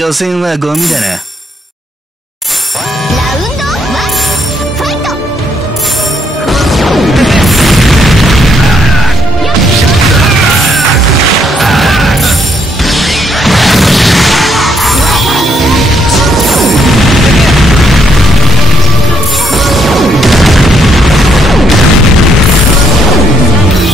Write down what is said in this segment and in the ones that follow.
所詮はゴミだな。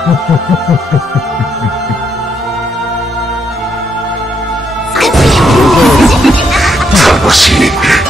楽し。